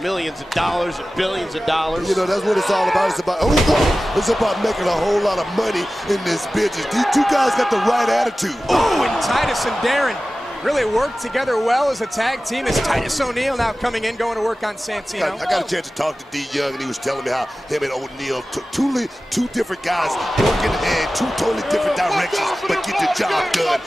Millions of dollars and billions of dollars. You know, that's what it's all about. It's about, oh, it's about making a whole lot of money in this business. These two guys got the right attitude. Oh, and Titus and Darren really worked together well as a tag team. As Titus O'Neil now coming in, going to work on Santino. I, I, got a chance to talk to D. Young, and he was telling me how him and O'Neil took two, two different guys working in two totally different directions, but get the job done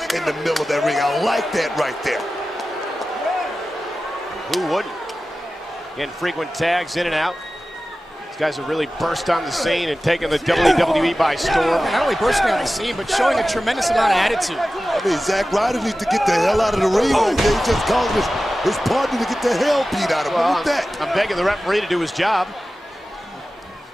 in the middle of that ring. I like that right there. Who wouldn't? Getting Infrequent tags in and out. These guys have really burst on the scene and taken the WWE by storm. Not only bursting on the scene, but showing a tremendous amount of attitude. I mean, Zack Ryder needs to get the hell out of the ring. Oh. He just called his, his partner to get the hell beat out of him. Well, Look at that. I'm begging the referee to do his job.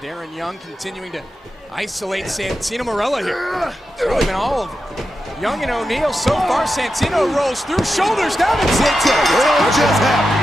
Darren Young continuing to isolate Santino Marella here. It's really been all of Young and O'Neil so far. Santino rolls through, shoulders down, and Santino. What just happened?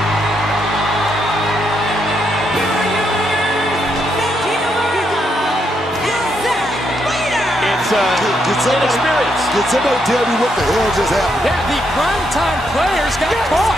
It's uh, Did somebody, inexperience. Did somebody tell me what the hell just happened? Yeah, the primetime players got caught.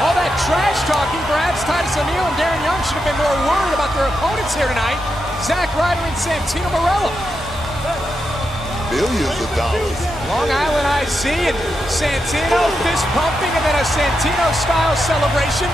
All that trash talking, perhaps Titus O'Neil and Darren Young should have been more worried about their opponents here tonight, Zack Ryder and Santino Marella. Millions of dollars. Long Island IC and Santino fist pumping and then a Santino style celebration.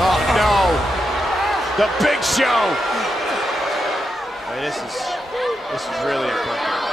Oh no. The big show. Hey, this is this is really uncomfortable.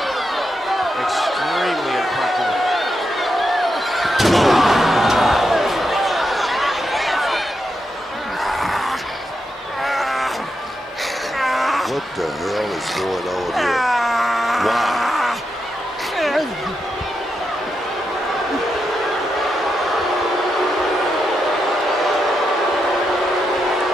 the hell is going on here? Ah. Why?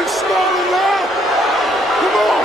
Get it started now. Come on.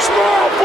Small